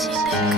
谢。